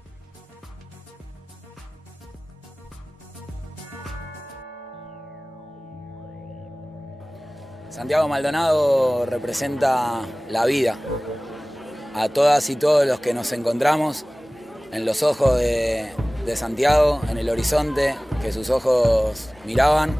Santiago Maldonado representa la vida. A todas y todos los que nos encontramos en los ojos de, Santiago, en el horizonte que sus ojos miraban.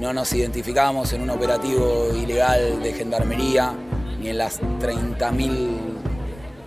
No nos identificábamos en un operativo ilegal de gendarmería ni en las 30.000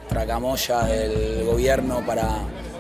tracamoyas del gobierno para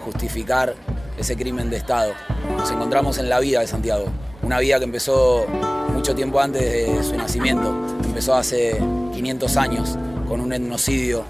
justificar ese crimen de Estado. Nos encontramos en la vida de Santiago, una vida que empezó mucho tiempo antes de su nacimiento, empezó hace 500 años con un etnocidio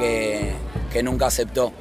que, nunca aceptó.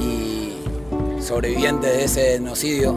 Y sobrevivientes de ese etnocidio,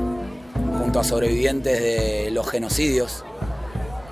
junto a sobrevivientes de los genocidios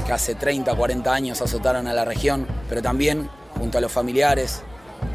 que hace 30, 40 años azotaron a la región, pero también junto a los familiares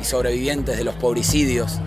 y sobrevivientes de los pobricidios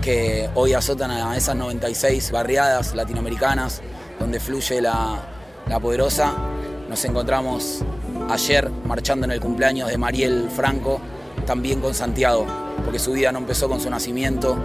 que hoy azotan a esas 96 barriadas latinoamericanas donde fluye la poderosa. Nos encontramos ayer marchando en el cumpleaños de Mariel Franco, también con Santiago, porque su vida no empezó con su nacimiento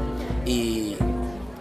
y,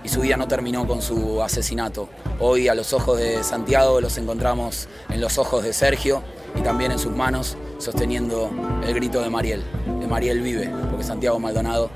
su vida no terminó con su asesinato. Hoy a los ojos de Santiago los encontramos en los ojos de Sergio y también en sus manos sosteniendo el grito de Mariel, de Mariel vive, porque Santiago Maldonado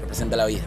representa la vida.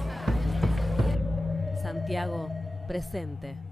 Santiago, presente.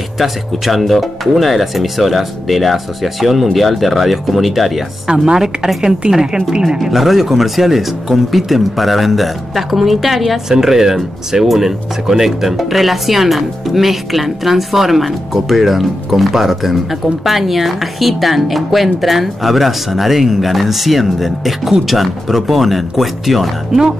Estás escuchando una de las emisoras de la Asociación Mundial de Radios Comunitarias. AMARC Argentina. Argentina. Las radios comerciales compiten para vender. Las comunitarias Se enredan, se unen, se conectan. relacionan, mezclan, transforman, Cooperan, comparten. acompañan, agitan, encuentran. Abrazan, arengan, encienden, escuchan, proponen, cuestionan. No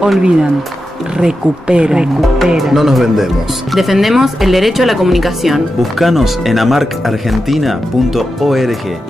olvidan. Recuperan. Recuperan. No nos vendemos. Defendemos el derecho a la comunicación. Búscanos en amarcargentina.org.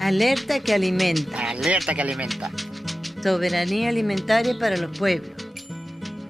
Alerta que alimenta. Alerta que alimenta. Soberanía alimentaria para los pueblos.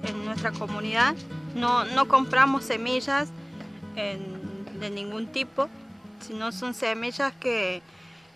en nuestra comunidad. No, no compramos semillas en- de ningún tipo, sino son semillas que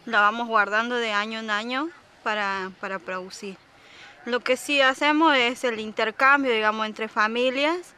la vamos guardando de año en año para, para producir. Lo que sí hacemos es el intercambio, digamos, entre familias,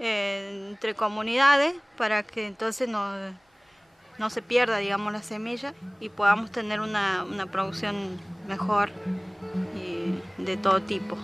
eh, entre comunidades, para que entonces no, no se pierda, digamos, la semilla y podamos tener una, una producción mejor y de todo tipo.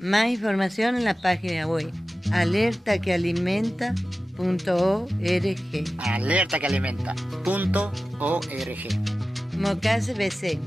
Más información en la página web alertaquealimenta.org. Alerta que alimenta. Punto org. Mocase BC,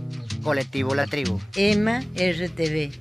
Colectivo La Tribu. EMA RTV.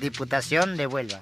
Diputación de Huelva.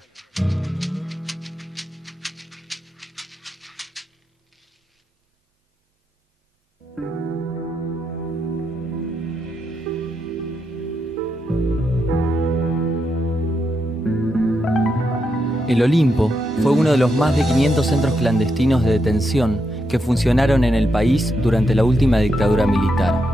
El Olimpo fue uno de los más de 500 centros clandestinos de detención que funcionaron en el país durante la última dictadura militar.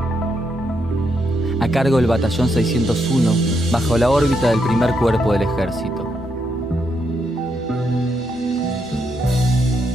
A cargo del Batallón 601, bajo la órbita del primer cuerpo del ejército.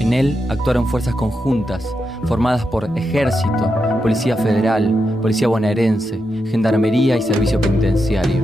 En él actuaron fuerzas conjuntas formadas por Ejército, Policía Federal, Policía Bonaerense, Gendarmería y Servicio Penitenciario.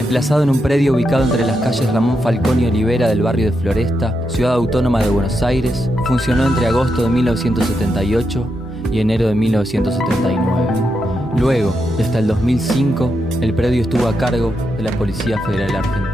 Emplazado en un predio ubicado entre las calles Ramón Falcón y Olivera del barrio de Floresta, ciudad autónoma de Buenos Aires, funcionó entre agosto de 1978 y enero de 1979. Luego, hasta el 2005, el predio estuvo a cargo de la Policía Federal Argentina.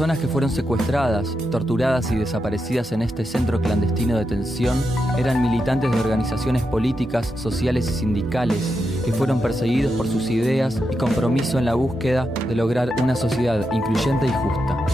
Personas que fueron secuestradas, torturadas y desaparecidas en este centro clandestino de detención eran militantes de organizaciones políticas, sociales y sindicales que fueron perseguidos por sus ideas y compromiso en la búsqueda de lograr una sociedad incluyente y justa.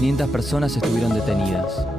...500 personas estuvieron detenidas.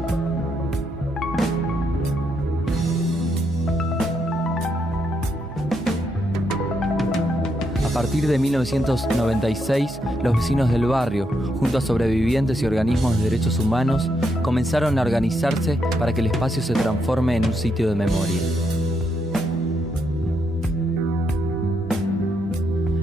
Partir de 1996, los vecinos del barrio, junto a sobrevivientes y organismos de derechos humanos, comenzaron a organizarse para que el espacio se transforme en un sitio de memoria.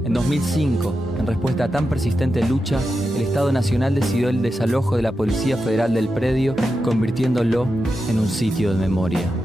En 2005, en respuesta a tan persistente lucha, el Estado Nacional decidió el desalojo de la Policía Federal del predio, convirtiéndolo en un sitio de memoria.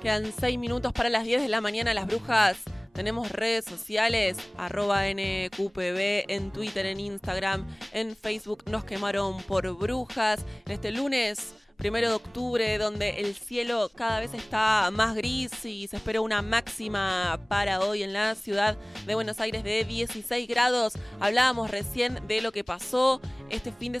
Quedan 6 minutos para las 10 de la mañana. Las brujas tenemos redes sociales, arroba NQPB, en Twitter, en Instagram, en Facebook. Nos quemaron por brujas. En este lunes, primero de octubre, donde el cielo cada vez está más gris y se espera una máxima para hoy en la ciudad de Buenos Aires de 16 grados. Hablábamos recién de lo que pasó este fin de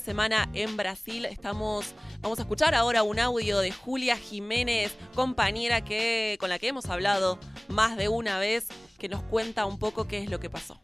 semana en Brasil. Estamos, vamos a escuchar ahora un audio de Julia Jiménez, compañera que, con la que hemos hablado más de una vez, que nos cuenta un poco qué es lo que pasó.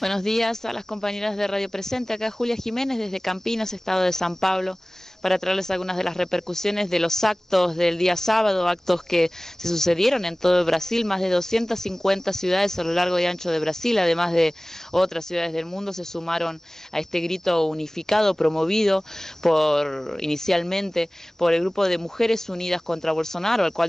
Buenos días a las compañeras de Radio Presente. Acá Julia Jiménez desde Campinas, estado de San Pablo. Para traerles algunas de las repercusiones de los actos del día sábado, actos que se sucedieron en todo Brasil, más de 250 ciudades a lo largo y ancho de Brasil, además de otras ciudades del mundo, se sumaron a este grito unificado promovido por inicialmente por el grupo de Mujeres Unidas contra Bolsonaro, al cual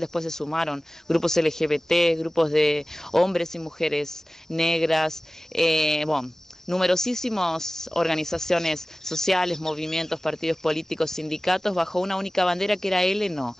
después se sumaron grupos LGBT, grupos de hombres y mujeres negras, eh, bueno, numerosísimas organizaciones sociales, movimientos, partidos políticos, sindicatos, bajo una única bandera que era L, no.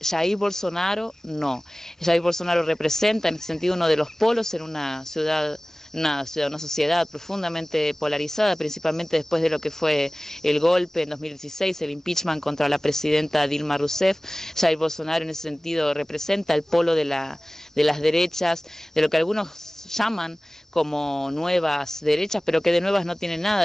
Jair Bolsonaro, no. Jair Bolsonaro representa en ese sentido uno de los polos en una ciudad una ciudad, una sociedad profundamente polarizada, principalmente después de lo que fue el golpe en 2016, el impeachment contra la presidenta Dilma Rousseff. Jair Bolsonaro en ese sentido representa el polo de, la, de las derechas, de lo que algunos llaman como nuevas derechas, pero que de nuevas no tienen nada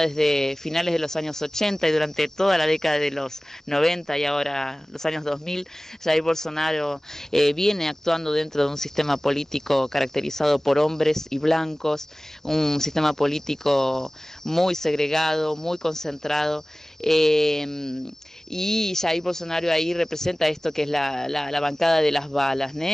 desde finales de los años 80 y durante toda la década de los 90 y ahora los años 2000, Jair Bolsonaro eh, viene actuando dentro de un sistema político caracterizado por hombres y blancos, un sistema político muy segregado, muy concentrado. Eh, y Jair Bolsonaro ahí representa esto que es la, la, bancada de las balas, ¿no?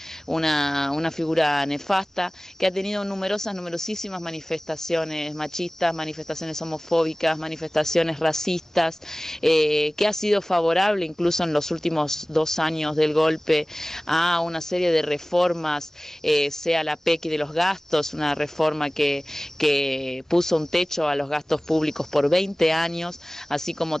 una, una figura nefasta que ha tenido numerosas, numerosísimas manifestaciones machistas, manifestaciones homofóbicas, manifestaciones racistas, eh, que ha sido favorable incluso en los últimos dos años del golpe a una serie de reformas, eh, sea la PEC y de los gastos, una reforma que, que puso un techo a los gastos públicos por 20 años, así como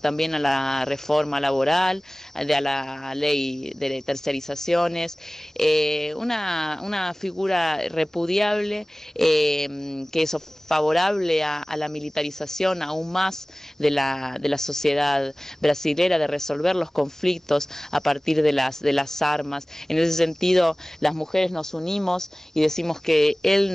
también a la reforma laboral, de la ley de tercerizaciones, eh, una, una, figura repudiable eh, que es favorable a, la militarización aún más de la, de la sociedad brasilera, de resolver los conflictos a partir de las, de las armas. En ese sentido, las mujeres nos unimos y decimos que él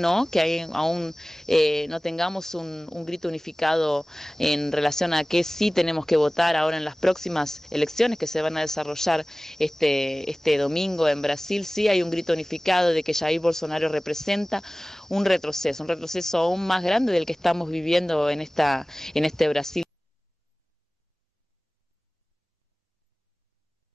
no, que aún eh, no tengamos un grito unificado en relación a que sí tenemos que votar ahora en las próximas elecciones que se van a desarrollar este, este domingo en Brasil, sí hay un grito unificado de que Jair Bolsonaro representa un retroceso, un retroceso aún más grande del que estamos viviendo en, esta, en este Brasil.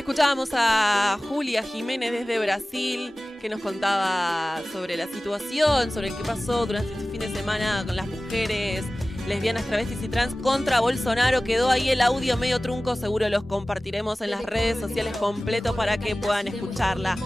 Escuchábamos a Julia Jiménez desde Brasil que nos contaba sobre la situación, sobre que pasó durante este fin de semana con las mujeres lesbianas, travestis y trans contra Bolsonaro. Quedó ahí el audio medio trunco, seguro los compartiremos en las redes sociales completo para que puedan escucharla.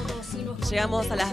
Llegamos a la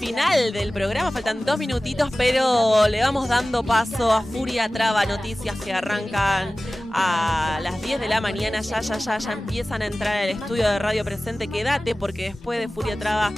final del programa, faltan dos minutitos, pero le vamos dando paso a Furia Traba, noticias que arrancan a las 10 de la mañana, ya, ya, ya, ya empiezan a entrar al estudio de Radio Presente. Quédate porque después de Furia Traba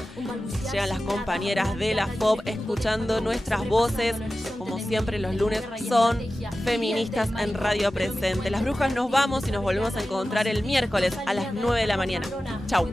llegan las compañeras de la FOB escuchando nuestras voces. Como siempre, los lunes son feministas en Radio Presente. Las brujas nos vamos y nos volvemos a encontrar el miércoles a las 9 de la mañana. Chau.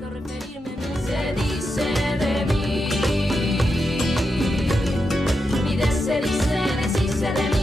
Se dice de mí, mi se dice, de.